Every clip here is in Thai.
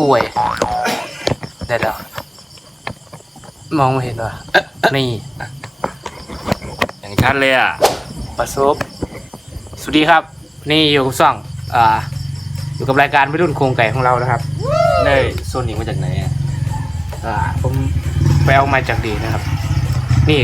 กล้วยได้แล้ว มองไม่เห็นว่ะนี่อย่างชัดเลยอะประสบสวัสดีครับ นี่อยู่กับซ่อง อ่า อยู่กับรายการวัยรุ่นโครงไก่ของเรานะครับได้โซนิกมาจากไหนอะอ่าผมไปเอามาจากดีนะครับ นี่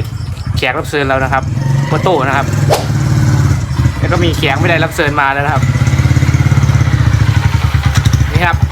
แขกรับเชิญเรานะครับโปโต้นะครับ แล้วก็มีแขกไม่ได้รับเชิญมาแล้วนะครับ นี่ครับครับ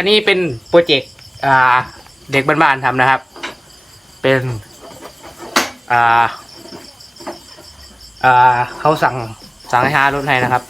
อันนี้เป็นโปรเจกต์อ่าเด็กบ้านๆทำนะครับ เป็นอ่าอ่าเขาสั่งสั่งให้หารถให้นะครับ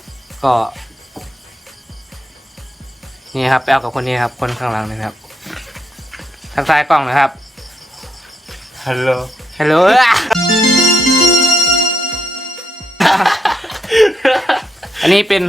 ก็ นี่ครับไปเอากับคนนี้ครับ คนข้างหลังนี่นะครับทางซ้ายกล้องนะครับฮัลโหลฮัลโหล อันนี้เป็น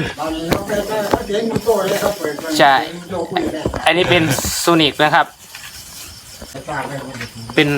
ใช่อันนี้เป็นโซนิกนะครับ เป็น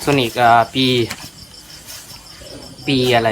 โซนิกอ่าปี ปีอะไร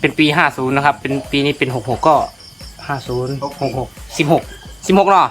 เป็นปีห้าศูนย์นะครับ เป็นปีนี้เป็นหกหกก็ห้าศูนย์หกหกสิบหกสิบหกเนาะ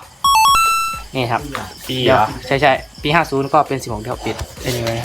นี่ครับปีเดี๋เหยรวอใช่ใช่ปีห้าศูนย์ก็เป็นสิบหกเดี๋ยวปิดไอ้นี่ไว้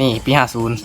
นี่ปีห้าศูนย์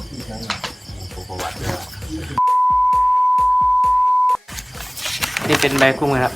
นี่เป็นใบกุ้งนะครับ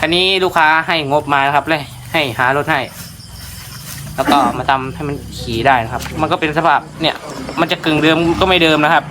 อันนี้ลูกค้าให้งบมานะครับเลยให้หารถให้ แล้วก็มาทำให้มันขี่ได้นะครับ มันก็เป็นสภาพเนี่ย มันจะกึ่งเดิมก็ไม่เดิมนะครับ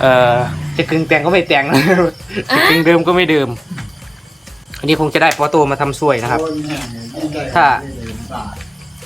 เอ่อจะกึ่งแต่งก็ไม่แต่งจะกึ่งเดิมก็ไม่เดิม อันนี้คงจะได้ปอโตมาทำสวยนะครับ ถ้า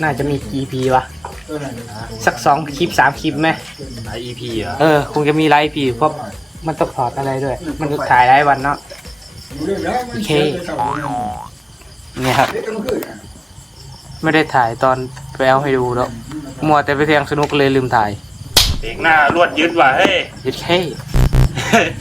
น่าจะมีกี่ EP วะสักสองคลิปสามคลิปไหมไอ EP เหรอเออ คงจะมีไลฟ์พีเพราะ มันต้องถอดอะไรด้วย มันก็ถ่ายหลายวันเนาะโอเคเนี่ยครับ ไม่ได้ถ่ายตอนไปเอาให้ดูแล้วมัวแต่ไปเทียงสนุกเลยลืมถ่ายเด็กหน้ารวดยึดว่ะเฮ้ยยึดแค่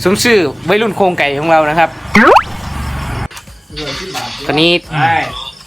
สมชื่อวัยรุ่นโครงไก่ของเรานะครับ ตอนนี้ไอ้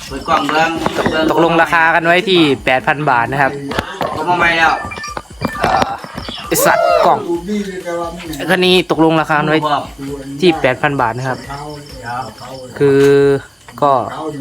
เปิดกล่องเบื้องเบื้องตกลงราคากันไว้ที่ 8,000 บาทนะครับก็มาใหม่แล้ว ไอสัตว์กล่องคันนี้ตกลงราคากันไว้ที่ 8,000 บาทนะครับ คือก็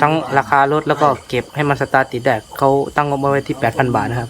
ทั้งราคารถแล้วก็เก็บให้มันสตาร์ทติดได้เขาตั้งงบเอาไว้ที่ 8,000 บาทนะครับ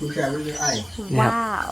นี่ครับว้าว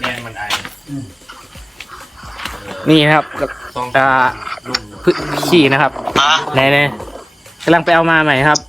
แดงมันไอนี่นะครับต้องอ่าลุ่มพึ่ขี่นะครับไหนไหนกำลังไปเอามาใหม่ครับ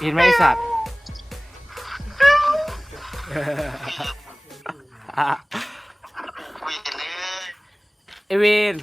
เห็นไหมไอ้สัตว์เอเวน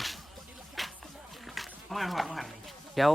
เดี๋ยว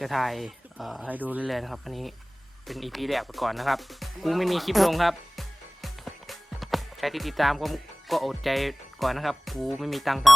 จะถ่ายเอ่อให้ดูเรื่อยๆนะครับอันนี้เป็นอีพีแรกไปก่อนนะครับ กูไม่มีคลิปลงครับ ใครที่ติดตามก็ก็อดใจก่อนนะครับ กูไม่มีตังค์ท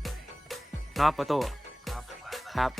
ำเนาะประตูครับ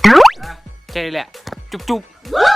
แค่นี้แหละ จุ๊บจุ๊บเปิด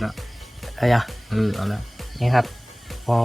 แล้วอะไรอะเออเอาแล้วนี่ครับ พอ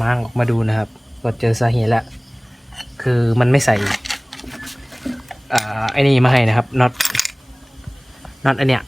ม้างออกมาดูนะครับ ก็เจอสาเหตุแล้วคือมันไม่ใส่ อ่าไอ้นี่มาให้นะครับน็อตน็อตอันเนี้ย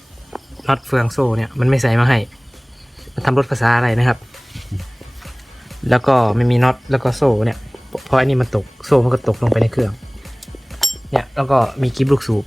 น็อตเฟืองโซ่เนี่ยมันไม่ใส่มาให้ มันทำรถภาษาอะไรนะครับ แล้วก็ไม่มีน็อตแล้วก็โซ่เนี่ยเพราะไอ้นี่มันตกโซ่มันก็ตกลงไปในเครื่อง เนี่ยแล้วก็มีกิฟลูกสูบ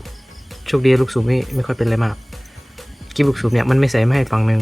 โชคดีลูกสูบไม่ไม่ค่อยเป็นอะไรมาก กิฟลูกสูบเนี่ยมันไม่ใส่มาให้ฝั่งหนึ่ง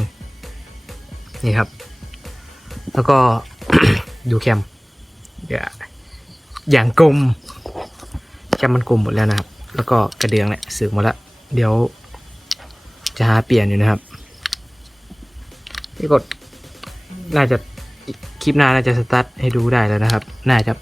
นี่ครับ แล้วก็ดูแคมอย่าอย่างกลมแคมมันกลมหมดแล้วนะครับ แล้วก็กระเดื่องเนี่ยสึกหมดแล้ว เดี๋ยว จะหาเปลี่ยนอยู่นะครับนี่กดน่าจะคลิปหน้าน่าจะสตาร์ทให้ดูได้แล้วนะครับ น่าจะ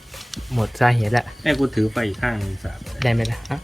หมดสาเหตุแล้วให้กูถือไฟอีกข้างหนึ่งสามได้ไหมล่ะอะ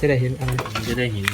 จะได้เห็นอะไรมันจะได้เห็น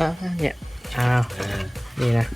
อะเนี่ย อ้าวเออนี่นะ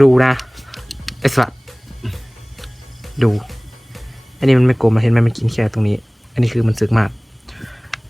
ดูนะไอ้สัตว์ดู อันนี้มันไม่กลมนะเห็นไหมมันกินแค่ตรงนี้ อันนี้คือมันสึกมาก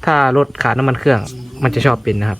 ถ้ารถขาดน้ำมันเครื่อง มันจะชอบเป็นนะครับ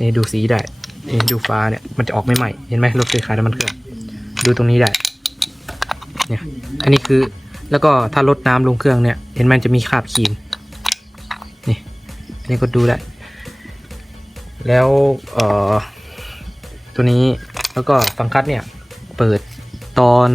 นี่ดูสีได้นี่ดูฟ้าเนี่ย มันจะออกไม่ใหม่ เห็นไหมรถเคยขาดน้ำมันเครื่อง ดูตรงนี้ได้ เนี่ย อันนี้คือ แล้วก็ถ้าลดน้ำลงเครื่องเนี่ย เห็นไหมมันจะมีคราบครีมนี่ อันนี้ก็ดูได้ แล้ว เอ่อ ตัวนี้แล้วก็ฟังคัดเนี่ย เปิดตอน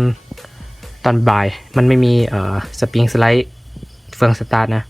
ตอนบ่าย มันไม่มีเอ่อสปริงสไลด์เฟืองสตาร์ทนะ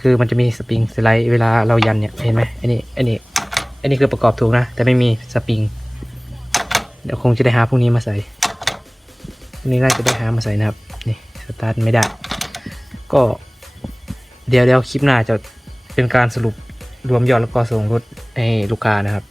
คือมันจะมีสปริงสไลด์เวลาเรายันเนี่ย เห็นไหมอันนี้อันนี้อันนี้คือประกอบถูกนะ แต่ไม่มีสปริง เดี๋ยวคงจะได้หาพวกนี้มาใส่พวกนี้น่าจะได้หามาใส่นะครับ นี่สตาร์ทไม่ได้ ก็เดี๋ยวเดี๋ยวคลิปหน้าจะเป็นการสรุปรวมยอดแล้วก็ส่งรถให้ลูกค้านะครับ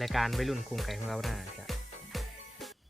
รายการวัยรุ่นคุงไก่ของเราน่าจะ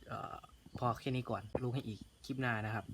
เอ่อพอแค่นี้ก่อนลงให้อีกคลิปหน้านะครับ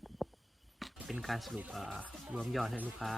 เป็นการสรุปอ่อรวมยอดให้ลูกค้า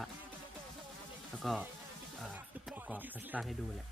แล้วก็อ่อประกอบคัสตาร์ให้ดูแหละ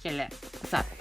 แค่แหละสัตว์